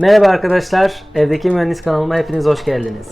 Merhaba arkadaşlar, Evdeki Mühendis kanalıma hepiniz hoş geldiniz.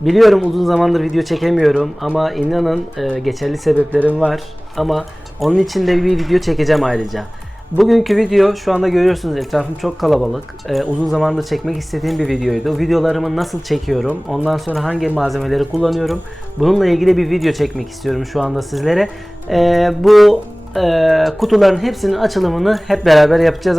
Biliyorum uzun zamandır video çekemiyorum ama inanın e, geçerli sebeplerim var. Ama onun için de bir video çekeceğim ayrıca. Bugünkü video şu anda görüyorsunuz etrafım çok kalabalık. E, uzun zamandır çekmek istediğim bir videoydu. Videolarımı nasıl çekiyorum, ondan sonra hangi malzemeleri kullanıyorum. Bununla ilgili bir video çekmek istiyorum şu anda sizlere. E, bu e, kutuların hepsinin açılımını hep beraber yapacağız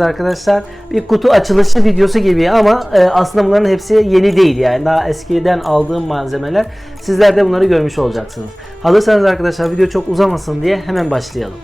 arkadaşlar. Bir kutu açılışı videosu gibi ama e, aslında bunların hepsi yeni değil yani daha eskiden aldığım malzemeler. Sizler de bunları görmüş olacaksınız. Hazırsanız arkadaşlar video çok uzamasın diye hemen başlayalım.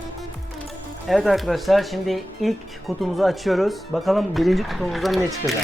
Evet arkadaşlar şimdi ilk kutumuzu açıyoruz. Bakalım birinci kutumuzdan ne çıkacak.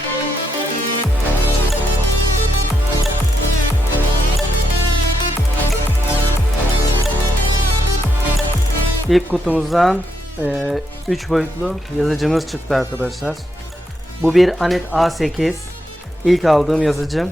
İlk kutumuzdan 3 boyutlu yazıcımız çıktı arkadaşlar. Bu bir Anet A8. İlk aldığım yazıcım.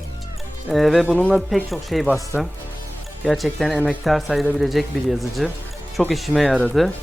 E, ve bununla pek çok şey bastım. Gerçekten emektar sayılabilecek bir yazıcı. Çok işime yaradı.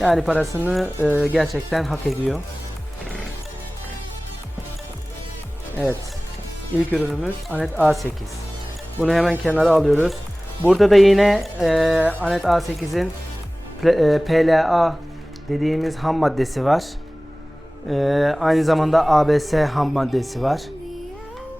Yani parasını e, gerçekten hak ediyor. Evet. İlk ürünümüz Anet A8. Bunu hemen kenara alıyoruz. Burada da yine e, Anet A8'in Pl- e, PLA dediğimiz ham maddesi var. E, aynı zamanda ABS ham maddesi var.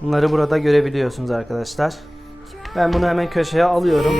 Bunları burada görebiliyorsunuz arkadaşlar. Ben bunu hemen köşeye alıyorum.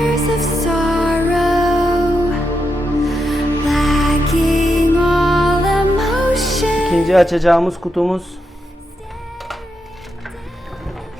İkinci açacağımız kutumuz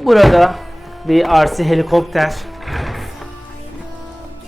burada bir RC helikopter.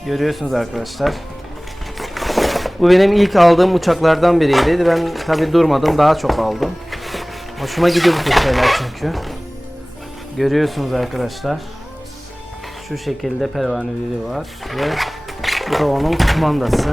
Görüyorsunuz arkadaşlar. Bu benim ilk aldığım uçaklardan biriydi. Ben tabi durmadım daha çok aldım. Hoşuma gidiyor bu tür şeyler çünkü. Görüyorsunuz arkadaşlar. Şu şekilde pervaneleri var ve bu da onun kumandası.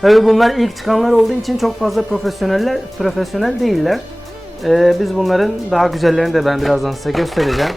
Tabii bunlar ilk çıkanlar olduğu için çok fazla profesyoneller profesyonel değiller. Ee, biz bunların daha güzellerini de ben birazdan size göstereceğim.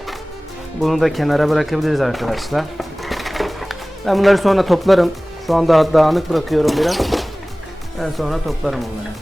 Bunu da kenara bırakabiliriz arkadaşlar. Ben bunları sonra toplarım. Şu anda dağınık bırakıyorum biraz. Ben sonra toplarım onları.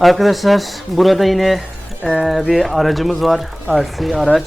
Arkadaşlar burada yine e, bir aracımız var. RC araç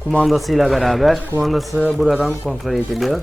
kumandasıyla beraber. Kumandası buradan kontrol ediliyor.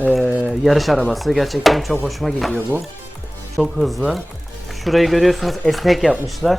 Ee, yarış arabası. Gerçekten çok hoşuma gidiyor bu. Çok hızlı. Şurayı görüyorsunuz esnek yapmışlar.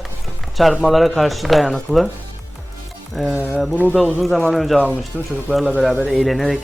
Çarpmalara karşı dayanıklı. Ee, bunu da uzun zaman önce almıştım. Çocuklarla beraber eğlenerek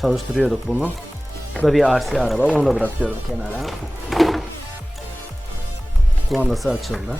çalıştırıyorduk bunu. Bu da bir RC araba. Onu da bırakıyorum kenara. Kumandası açıldı.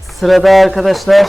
Sırada arkadaşlar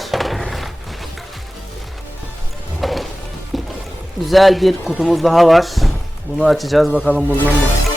güzel bir kutumuz daha var. Bunu açacağız bakalım bundan ne.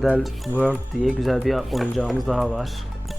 Model World diye güzel bir oyuncağımız daha var.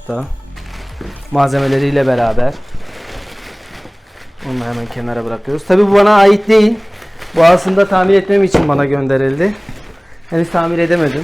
Burada. Malzemeleriyle beraber. Onu hemen kenara bırakıyoruz. Tabi bu bana ait değil. Bu aslında tamir etmem için bana gönderildi. Henüz tamir edemedim.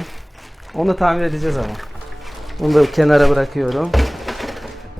Onu da tamir edeceğiz ama. Bunu da kenara bırakıyorum.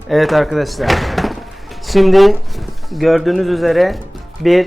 Evet arkadaşlar. Şimdi gördüğünüz üzere bir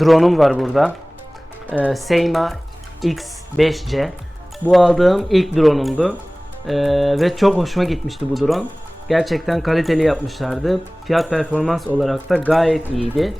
drone'um var burada. Ee, Seima X5C. Bu aldığım ilk drone'umdu. Ee, ve çok hoşuma gitmişti bu drone. Gerçekten kaliteli yapmışlardı. Fiyat performans olarak da gayet iyiydi.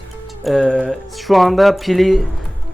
Ee, şu anda pili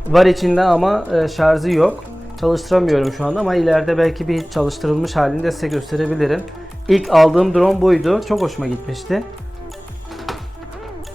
var içinde ama e, şarjı yok. Çalıştıramıyorum şu anda ama ileride belki bir çalıştırılmış halini de size gösterebilirim. İlk aldığım drone buydu. Çok hoşuma gitmişti.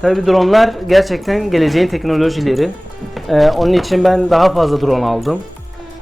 Tabii dronlar gerçekten geleceğin teknolojileri. Ee, onun için ben daha fazla drone aldım.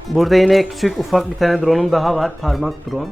Burada yine küçük ufak bir tane drone'um daha var. Parmak drone.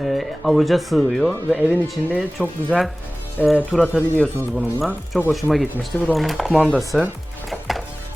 Ee, avuca sığıyor ve evin içinde çok güzel e, tur atabiliyorsunuz bununla. Çok hoşuma gitmişti. Bu da onun kumandası.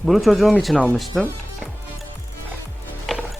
Bunu çocuğum için almıştım.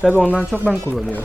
Tabii ondan çok ben kullanıyorum.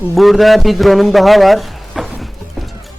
Burada bir drone'um daha var.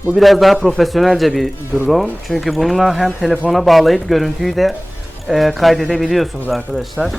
Bu biraz daha profesyonelce bir drone. Çünkü bununla hem telefona bağlayıp görüntüyü de e, kaydedebiliyorsunuz arkadaşlar.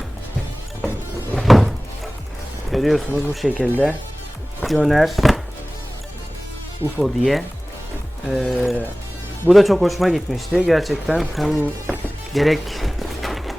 Görüyorsunuz bu şekilde. Pioneer UFO diye. Ee, bu da çok hoşuma gitmişti. Gerçekten hem gerek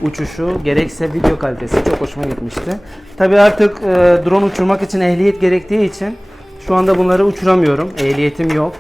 uçuşu gerekse video kalitesi çok hoşuma gitmişti. Tabi artık e, drone uçurmak için ehliyet gerektiği için şu anda bunları uçuramıyorum. Ehliyetim yok.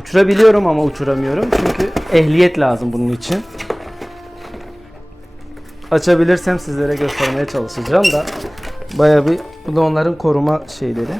Uçurabiliyorum ama uçuramıyorum. Çünkü ehliyet lazım bunun için. Açabilirsem sizlere göstermeye çalışacağım da bayağı bir bu da onların koruma şeyleri.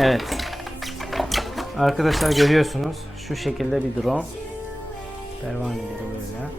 Evet. Arkadaşlar görüyorsunuz şu şekilde bir drone. Pervaneleri böyle.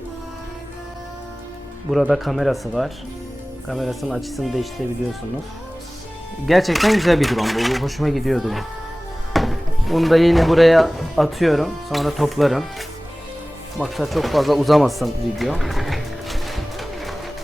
Burada kamerası var. Kamerasının açısını değiştirebiliyorsunuz. Gerçekten güzel bir drone bu hoşuma gidiyordu bu. Bunu da yine buraya atıyorum. Sonra toplarım. Maksat çok fazla uzamasın video.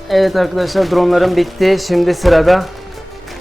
Evet arkadaşlar dronlarım bitti. Şimdi sırada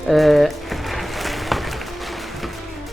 eee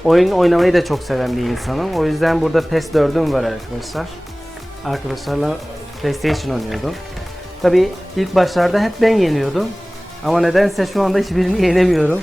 Oyun oynamayı da çok seven bir insanım. O yüzden burada PES 4'üm var arkadaşlar. Arkadaşlarla PlayStation oynuyordum. Tabi ilk başlarda hep ben yeniyordum. Ama nedense şu anda hiçbirini yenemiyorum.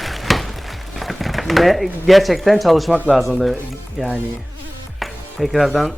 Gerçekten çalışmak lazımdı yani. Tekrardan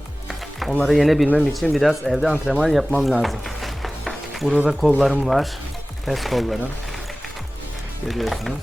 onları yenebilmem için biraz evde antrenman yapmam lazım. Burada da kollarım var. PES kollarım. Görüyorsunuz.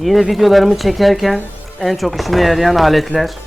Yine videolarımı çekerken en çok işime yarayan aletler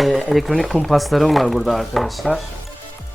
e, elektronik kumpaslarım var burada arkadaşlar.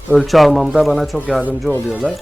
Ölçü almamda bana çok yardımcı oluyorlar.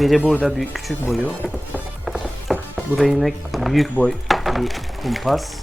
Biri burada büyük küçük boyu. Bu da yine büyük boy bir kumpas.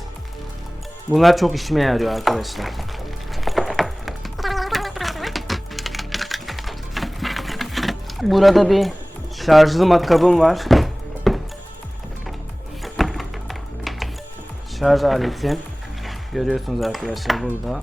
Bunlar çok işime yarıyor arkadaşlar. Burada bir şarjlı matkabım var. Şarj aletim. Görüyorsunuz arkadaşlar burada.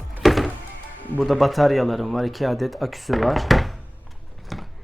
Burada bataryalarım var. 2 adet aküsü var.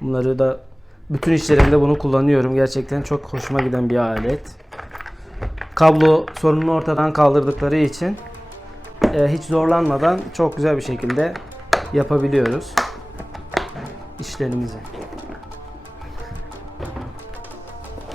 Bunları da bütün işlerimde bunu kullanıyorum. Gerçekten çok hoşuma giden bir alet. Kablo sorununu ortadan kaldırdıkları için e, hiç zorlanmadan çok güzel bir şekilde yapabiliyoruz işlerimizi.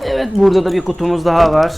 Evet burada da bir kutumuz daha var.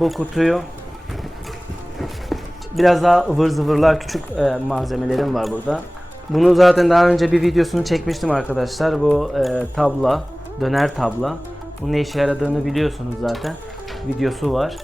Bu kutuyu biraz daha ıvır zıvırlar küçük e, malzemelerim var burada. Bunu zaten daha önce bir videosunu çekmiştim arkadaşlar. Bu e, tabla, döner tabla. Bunun ne işe yaradığını biliyorsunuz zaten. Videosu var.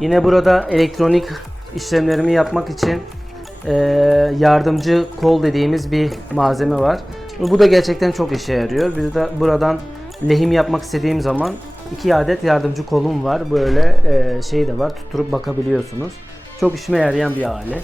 Yine burada elektronik işlemlerimi yapmak için e, yardımcı kol dediğimiz bir malzeme var. Bu da gerçekten çok işe yarıyor. Biz de buradan lehim yapmak istediğim zaman iki adet yardımcı kolum var. Böyle e, şey de var. Tutturup bakabiliyorsunuz. Çok işime yarayan bir alet.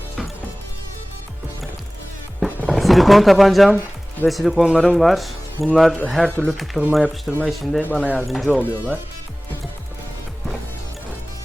Silikon tabancam ve silikonlarım var. Bunlar her türlü tutturma yapıştırma işinde bana yardımcı oluyorlar.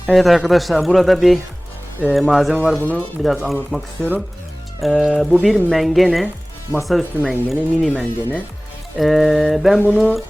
Evet arkadaşlar burada bir e, malzeme var bunu biraz anlatmak istiyorum. E, bu bir mengene, masaüstü mengene, mini mengene. E, ben bunu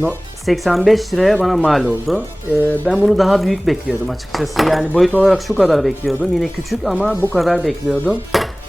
no- 85 liraya bana mal oldu. E, ben bunu daha büyük bekliyordum açıkçası. Yani boyut olarak şu kadar bekliyordum. Yine küçük ama bu kadar bekliyordum.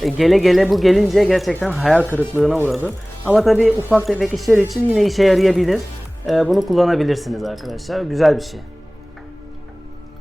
E, gele gele bu gelince gerçekten hayal kırıklığına uğradım. Ama tabii ufak tefek işler için yine işe yarayabilir. E, bunu kullanabilirsiniz arkadaşlar. Güzel bir şey.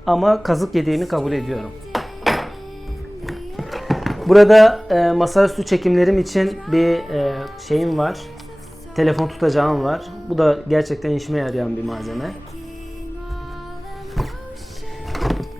Ama kazık yediğimi kabul ediyorum. Burada e, masaüstü çekimlerim için bir e, şeyim var. Telefon tutacağım var. Bu da gerçekten işime yarayan bir malzeme.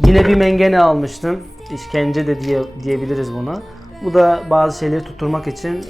Yine bir mengene almıştım. İşkence de diye, diyebiliriz buna. Bu da bazı şeyleri tutturmak için e,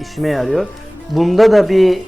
işime yarıyor. Bunda da bir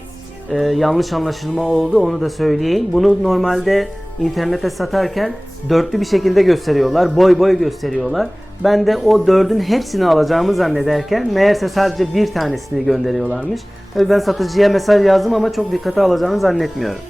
e, yanlış anlaşılma oldu onu da söyleyeyim. Bunu normalde internete satarken dörtlü bir şekilde gösteriyorlar. Boy boy gösteriyorlar. Ben de o dördün hepsini alacağımı zannederken meğerse sadece bir tanesini gönderiyorlarmış. Tabii ben satıcıya mesaj yazdım ama çok dikkate alacağını zannetmiyorum.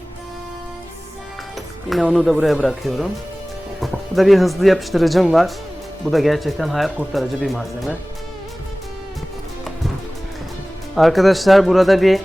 Yine onu da buraya bırakıyorum. Burada bir hızlı yapıştırıcım var. Bu da gerçekten hayat kurtarıcı bir malzeme. Arkadaşlar burada bir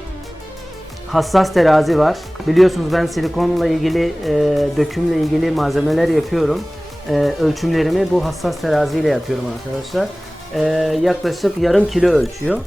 hassas terazi var. Biliyorsunuz ben silikonla ilgili, e, dökümle ilgili malzemeler yapıyorum. E, ölçümlerimi bu hassas teraziyle yapıyorum arkadaşlar. E, yaklaşık yarım kilo ölçüyor.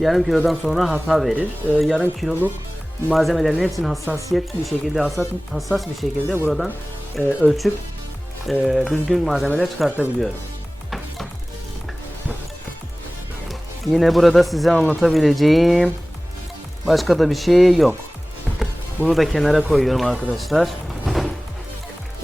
Yarım kilodan sonra hata verir. E, yarım kiloluk malzemelerin hepsini hassasiyet bir şekilde hassas, hassas bir şekilde buradan e, ölçüp e, düzgün malzemeler çıkartabiliyorum. Yine burada size anlatabileceğim başka da bir şey yok. Bunu da kenara koyuyorum arkadaşlar.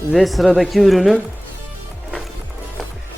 Ve sıradaki ürünüm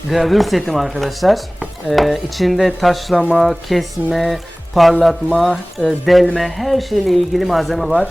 gravür setim arkadaşlar. Ee, içinde taşlama, kesme, parlatma, e, delme her şeyle ilgili malzeme var.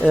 Ee,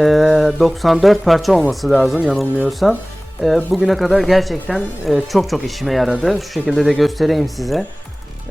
94 parça olması lazım yanılmıyorsam. Ee, bugüne kadar gerçekten e, çok çok işime yaradı. Şu şekilde de göstereyim size.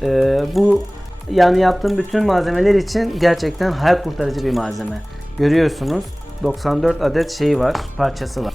Ee, bu yani yaptığım bütün malzemeler için gerçekten hayat kurtarıcı bir malzeme. Görüyorsunuz 94 adet şey var, parçası var.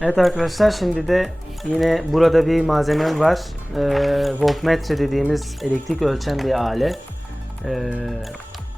Evet arkadaşlar şimdi de yine burada bir malzemem var. Ee, voltmetre dediğimiz elektrik ölçen bir alet. Ee,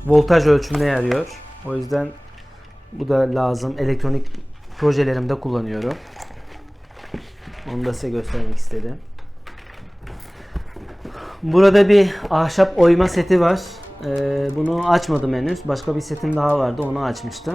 voltaj ölçümüne yarıyor. O yüzden bu da lazım. Elektronik projelerimde kullanıyorum. Onu da size göstermek istedim. Burada bir ahşap oyma seti var. Ee, bunu açmadım henüz. Başka bir setim daha vardı. Onu açmıştım.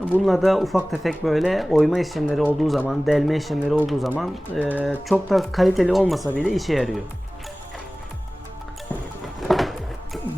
Bununla da ufak tefek böyle oyma işlemleri olduğu zaman, delme işlemleri olduğu zaman e, çok da kaliteli olmasa bile işe yarıyor.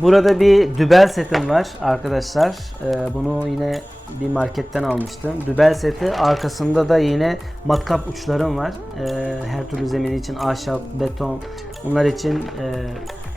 Burada bir dübel setim var arkadaşlar. Ee, bunu yine bir marketten almıştım. Dübel seti arkasında da yine matkap uçlarım var. Ee, her türlü zemin için ahşap, beton bunlar için e,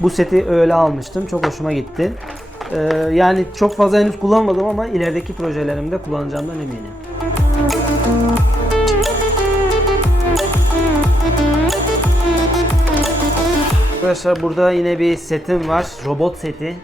bu seti öyle almıştım. Çok hoşuma gitti. Ee, yani çok fazla henüz kullanmadım ama ilerideki projelerimde kullanacağımdan eminim. Arkadaşlar burada yine bir setim var. Robot seti.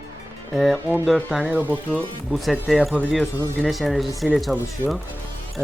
Ee, 14 tane robotu bu sette yapabiliyorsunuz. Güneş enerjisiyle çalışıyor. Ee,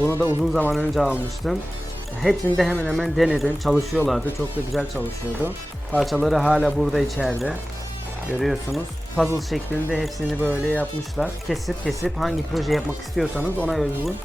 bunu da uzun zaman önce almıştım. Hepsini de hemen hemen denedim. Çalışıyorlardı. Çok da güzel çalışıyordu. Parçaları hala burada içeride. Görüyorsunuz. Puzzle şeklinde hepsini böyle yapmışlar. Kesip kesip hangi proje yapmak istiyorsanız ona uygun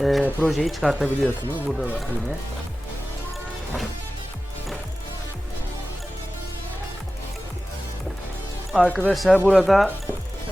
e, projeyi çıkartabiliyorsunuz. Burada da yine. Arkadaşlar burada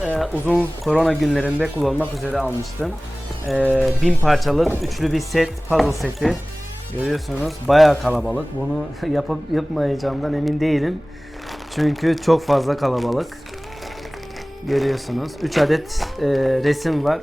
e, uzun korona günlerinde kullanmak üzere almıştım. E, bin parçalık üçlü bir set, puzzle seti. Görüyorsunuz bayağı kalabalık. Bunu yapıp yapmayacağımdan emin değilim. Çünkü çok fazla kalabalık. Görüyorsunuz. 3 adet e, resim var.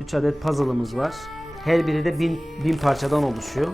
3 adet puzzle'ımız var. Her biri de bin, bin parçadan oluşuyor.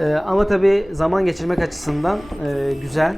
E, ama tabi zaman geçirmek açısından e, güzel.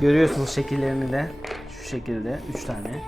Görüyorsunuz şekillerini de. Şu şekilde 3 tane.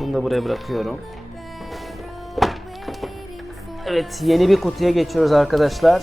Bunu da buraya bırakıyorum. Evet yeni bir kutuya geçiyoruz arkadaşlar.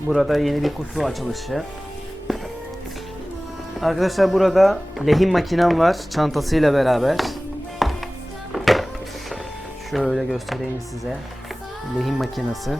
Burada yeni bir kutu açılışı. Arkadaşlar burada lehim makinem var çantasıyla beraber. Şöyle göstereyim size. Lehim makinesi.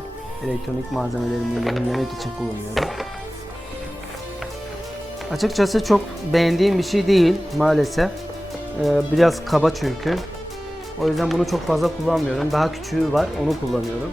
Elektronik malzemelerimi lehimlemek için kullanıyorum. Açıkçası çok beğendiğim bir şey değil maalesef. Ee, biraz kaba çünkü. O yüzden bunu çok fazla kullanmıyorum. Daha küçüğü var, onu kullanıyorum.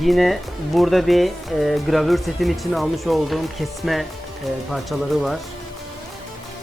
Yine burada bir e, gravür setin için almış olduğum kesme e, parçaları var.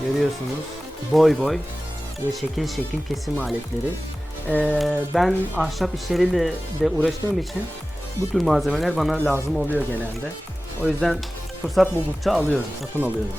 Görüyorsunuz. Boy boy ve şekil şekil kesim aletleri. E, ben ahşap işleriyle de uğraştığım için bu tür malzemeler bana lazım oluyor genelde. O yüzden fırsat buldukça alıyorum, satın alıyorum.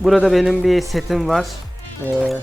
Burada benim bir setim var. Ee,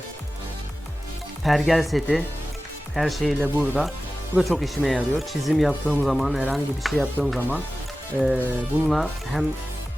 pergel seti. Her şeyle burada. Bu da çok işime yarıyor. Çizim yaptığım zaman, herhangi bir şey yaptığım zaman ee, bununla hem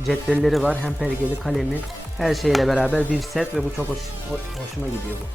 cetvelleri var hem pergeli kalemi her şeyle beraber bir set ve bu çok hoş, ho- hoşuma gidiyor bu.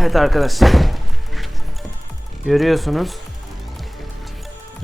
Evet arkadaşlar. Görüyorsunuz.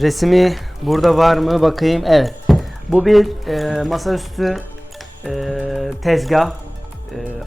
Resmi burada var mı bakayım. Evet. Bu bir e, masaüstü e, tezgah.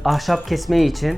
ahşap kesme için.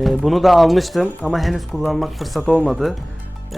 E, bunu da almıştım ama henüz kullanmak fırsat olmadı.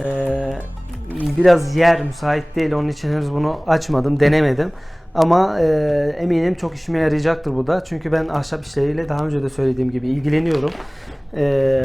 E, biraz yer müsait değil onun için henüz bunu açmadım, denemedim. Ama e, eminim çok işime yarayacaktır bu da. Çünkü ben ahşap işleriyle daha önce de söylediğim gibi ilgileniyorum. E,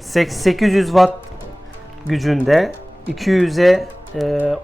800 watt gücünde 200'e e,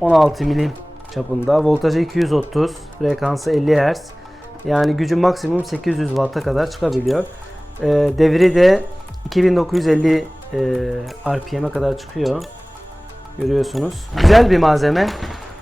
16 milim çapında voltajı 230 frekansı 50 Hz yani gücü maksimum 800 watt'a kadar çıkabiliyor. E, devri de 2950 e, RPM'e kadar çıkıyor. Görüyorsunuz. Güzel bir malzeme.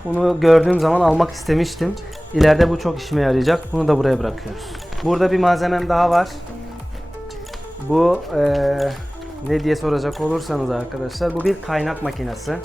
Bunu gördüğüm zaman almak istemiştim. İleride bu çok işime yarayacak. Bunu da buraya bırakıyoruz. Burada bir malzemem daha var. Bu eee, ne diye soracak olursanız arkadaşlar bu bir kaynak makinesi.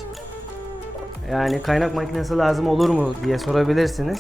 Yani kaynak makinesi lazım olur mu diye sorabilirsiniz.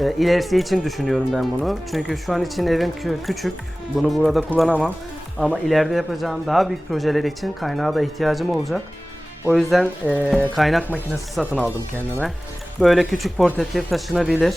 Eee ilerisi için düşünüyorum ben bunu. Çünkü şu an için evim kü- küçük. Bunu burada kullanamam. Ama ileride yapacağım daha büyük projeler için kaynağa da ihtiyacım olacak. O yüzden eee, kaynak makinesi satın aldım kendime. Böyle küçük portatif taşınabilir.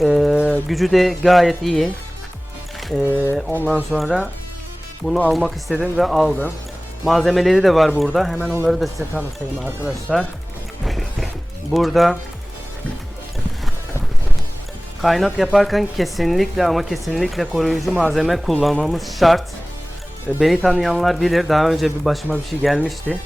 Eee, gücü de gayet iyi. Eee, ondan sonra bunu almak istedim ve aldım. Malzemeleri de var burada. Hemen onları da size tanıtayım arkadaşlar. Burada kaynak yaparken kesinlikle ama kesinlikle koruyucu malzeme kullanmamız şart. E, Beni tanıyanlar bilir. Daha önce bir başıma bir şey gelmişti.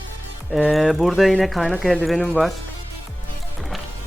E, burada yine kaynak eldivenim var.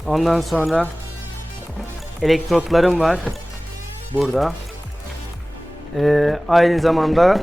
Ondan sonra elektrotlarım var. Burada. Ee, aynı zamanda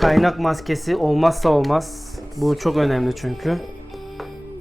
kaynak maskesi olmazsa olmaz. Bu çok önemli çünkü.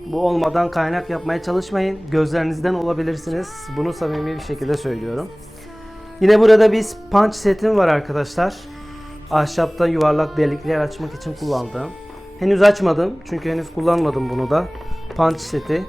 Bu olmadan kaynak yapmaya çalışmayın. Gözlerinizden olabilirsiniz. Bunu samimi bir şekilde söylüyorum. Yine burada bir punch setim var arkadaşlar. Ahşapta yuvarlak delikler açmak için kullandığım. Henüz açmadım çünkü henüz kullanmadım bunu da. Punch seti.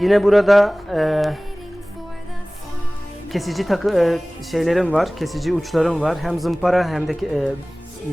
Yine burada eee kesici takı e, şeylerim var, kesici uçlarım var. Hem zımpara hem de e,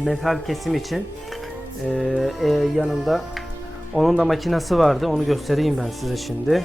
metal kesim için. E, e, yanında onun da makinesi vardı. Onu göstereyim ben size şimdi.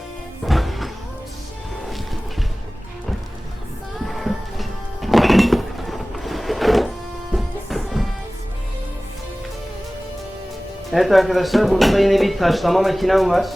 Evet arkadaşlar burada da yine bir taşlama makinem var.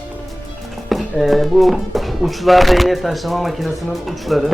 Ee, bu uçlar da yine taşlama makinesinin uçları.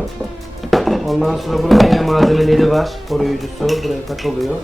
Ondan sonra burada yine malzemeleri var. Koruyucusu buraya takılıyor.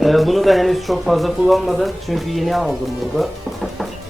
Ee, bunu da henüz çok fazla kullanmadım. Çünkü yeni aldım burada.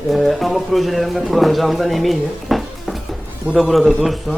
Ee, ama projelerimde kullanacağımdan eminim. Bu da burada dursun.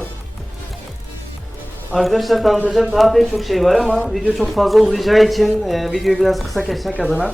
Arkadaşlar tanıtacak daha pek çok şey var ama video çok fazla uzayacağı için e, videoyu biraz kısa kesmek adına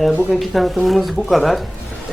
e, bugünkü tanıtımımız bu kadar.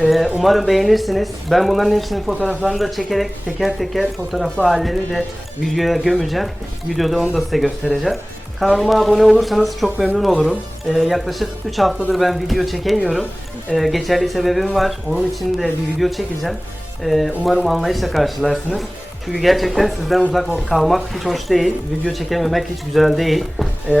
E, umarım beğenirsiniz. Ben bunların hepsinin fotoğraflarını da çekerek teker teker fotoğraflı hallerini de videoya gömeceğim. Videoda onu da size göstereceğim. Kanalıma abone olursanız çok memnun olurum. E, yaklaşık 3 haftadır ben video çekemiyorum. E, geçerli sebebim var. Onun için de bir video çekeceğim. E, umarım anlayışla karşılarsınız. Çünkü gerçekten sizden uzak kalmak hiç hoş değil. Video çekememek hiç güzel değil. Ee,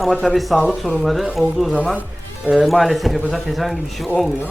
ama tabii sağlık sorunları olduğu zaman e, maalesef yapacak herhangi bir şey olmuyor.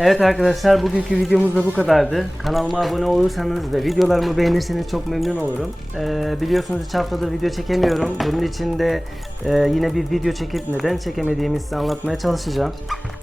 Evet arkadaşlar bugünkü videomuz da bu kadardı. Kanalıma abone olursanız ve videolarımı beğenirseniz çok memnun olurum. Ee, biliyorsunuz 3 haftadır video çekemiyorum. Bunun için de e, yine bir video çekip neden çekemediğimi size anlatmaya çalışacağım.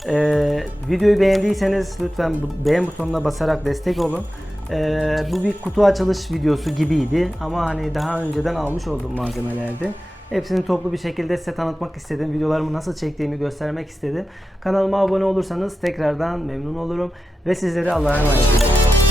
Ee, videoyu beğendiyseniz lütfen beğen butonuna basarak destek olun. Ee, bu bir kutu açılış videosu gibiydi ama hani daha önceden almış olduğum malzemelerdi. Hepsini toplu bir şekilde size tanıtmak istedim. Videolarımı nasıl çektiğimi göstermek istedim. Kanalıma abone olursanız tekrardan memnun olurum ve sizleri Allah'a emanet ediyorum.